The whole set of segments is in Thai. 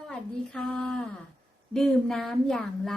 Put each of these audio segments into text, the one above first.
สวัสดีค่ะ ดื่มน้ำอย่างไร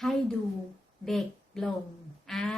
ให้ดูเด็กลง อ่า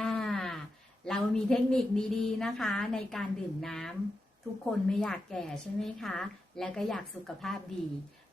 เรามีเทคนิคดีๆนะคะ ในการดื่มน้ำทุกคนไม่อยากแก่ใช่ไหมคะ แล้วก็อยากสุขภาพดี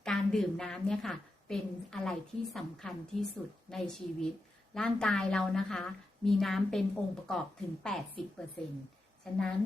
การดื่มน้ำเนี่ยค่ะ เป็นอะไรที่สำคัญที่สุดในชีวิต ร่างกายเรานะคะ มีน้ำเป็นองค์ประกอบถึง 80%ฉะนั้น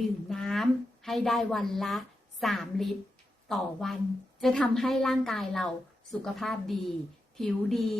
ดื่มน้ำให้ได้วันละ 3 ลิตร ต่อวัน จะทำให้ร่างกายเราสุขภาพดี ผิวดี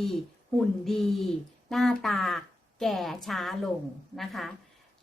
หุ่นดี หน้าตา แก่ช้าลงนะคะ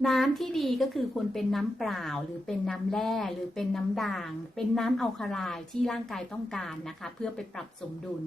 น้ำที่ดีก็คือควรเป็นน้ำเปล่า หรือเป็นน้ำแร่หรือเป็นน้ำด่าง เป็นน้ำอัลคาไลน์ที่ร่างกายต้องการนะคะ เพื่อไปปรับสมดุล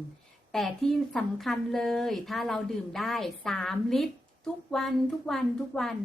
แต่ที่สำคัญเลยถ้าเราดื่มได้ 3 ลิตร ทุกวันทุกวันทุกวัน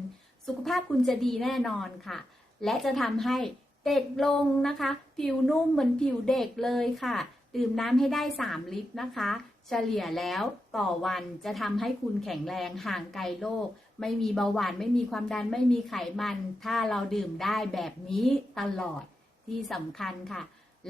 สุขภาพคุณจะดีแน่นอนค่ะ และจะทำให้ เด็กลงนะคะ ผิวนุ่มเหมือนผิวเด็กเลยค่ะ ดื่มน้ำให้ได้ 3 ลิตรนะคะ เฉลี่ยแล้วต่อวันจะทำให้คุณแข็งแรงห่างไกลโรคไม่มีเบาหวานไม่มีความดันไม่มีไขมัน ถ้าเราดื่มได้แบบนี้ตลอดที่สำคัญค่ะ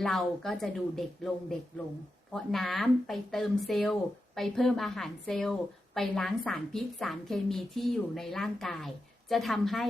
เราก็จะดูเด็กลงเด็กลง เพราะน้ำไปเติมเซลล์ ไปเพิ่มอาหารเซลล์ ไปล้างสารพิษสารเคมีที่อยู่ในร่างกาย จะทำให้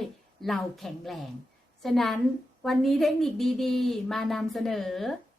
เราแข็งแรง ฉะนั้น วันนี้เทคนิคดีๆ มานำเสนอ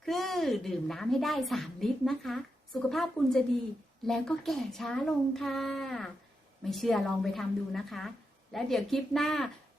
คือดื่มน้ำให้ได้ 3 ลิตรนะคะ สุขภาพคุณจะดีแล้วก็แก่ช้าลงค่ะ ไม่เชื่อลองไปทำดูนะคะ แล้วเดี๋ยวคลิปหน้า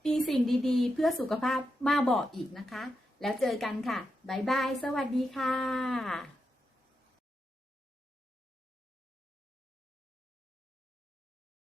มีสิ่งดีๆ เพื่อสุขภาพมาบอกอีกนะคะ แล้วเจอกันค่ะ บ๊ายบาย สวัสดีค่ะ